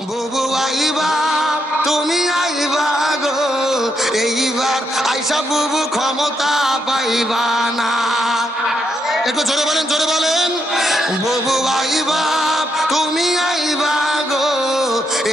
বুবু আইবা, তুমি আইবা গো, এইবার আইসা বুবু ক্ষমতা পাইবা না। একটু জোরে বলেন জোরে বলেন। বুবু আইবা, তুমি আইবা গো,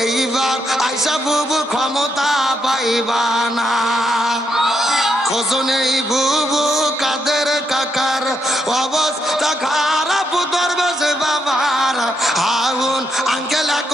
এইবার আইসা বুবু ক্ষমতা পাইবা না। খোঁজ নেই বুবু কাদের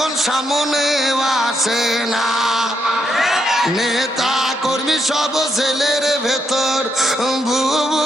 এখন সামনে আসে না। নেতা কর্মী সব ছেলের ভেতর, বুবু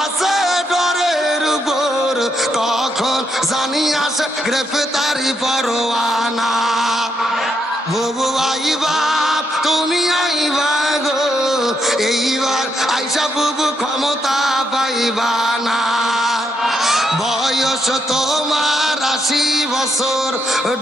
আছে ডরের উপর। কখন জানি আসে গ্রেফতারি পরোয়ানা। বুবু আইবা তুমি আইবা গো এইবার আইসা বুবু ক্ষমতা পাইবা না। বয়স তোমার বছর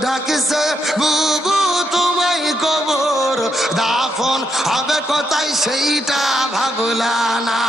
ডাকিছে, বুবু, তোমায় কবর। দাফন হবে কোথায় সেইটা ভাবলা না।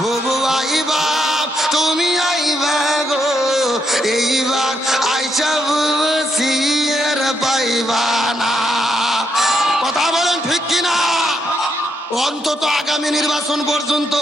বুবু আইবা তুমি আইবা গো এইবার আইসা বুবু সিয়ের পাইবা না কথা বলেন ঠিক কিনা? অন্তত আগামী নির্বাচন পর্যন্ত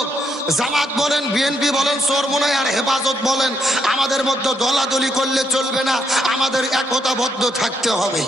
জামাত বলেন, বিএনপি বলেন চরমোনাই আর হেফাজত বলেন, আমাদের মধ্যে দলাদলি করলে চলবে না, আমাদের একতাবদ্ধ থাকতে হবে।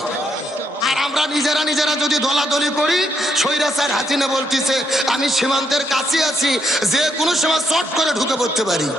আর আমরা নিজেরা নিজেরা যদি দলাদলি করি সৈরাচার হাসিনা বলতেছে, আমি সীমান্তের কাছে আছি, যে কোনো সময় চট করে ঢুকে পড়তে পারি।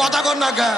কথা কর না গা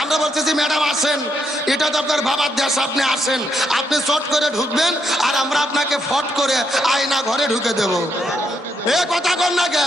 আমরা বলতেছি, ম্যাডাম, আসেন। এটা তো আপনার বাবার দেশ, আপনি আসেন। আপনি চট করে ঢুকবেন, আর আমরা আপনাকে ফট করে আয়না ঘরে ঢুকে দেব। এ, কথা কর না গা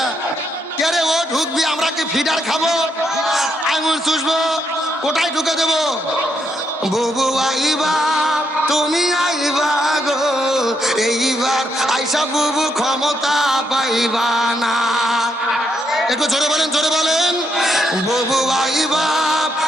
কে রে ও ঢুকবি? আমরা কি ফিডার খাব? আঙুর চুষবো। কোথায় ঢুকে দেবো? বুবু আইবা, তুমি আইবা গো। এইবার আইসা বুবু ক্ষমতা পাইবা না। একটু জোরে বলেন জোরে বলেন। বুবু আইবা,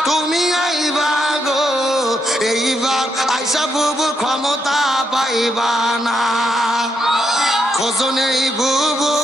তুমি আইবা গো। এইবার আইসা বুবু ক্ষমতা পাইবা না। খোঁজ নেই বুবু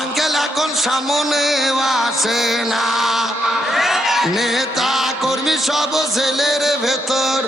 আঙ্কেল, এখন সামনে আসে না। নেতা কর্মী সব ছেলের ভেতর,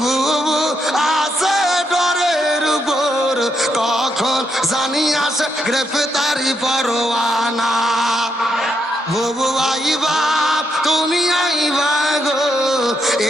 বুবু আছে ডরের উপর। কখন জানি আসে গ্রেফতারি পরোয়ানা। বুবু আইবা তুমি আইবা গো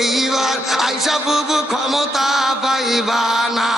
এইবার আইসা বুবু ক্ষমতা পাইবা না।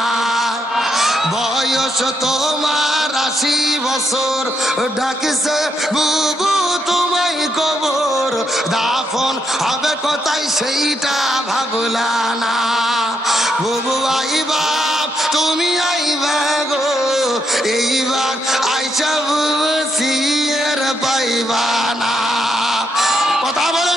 বয়স তোমার আশি বছর। ডাকিছে, বুবু, তোমায় কবর। দাফন হবে কোথায় সেইটা ভাবলা না। বুবু আইবা তুমি আইবা গো। এইবার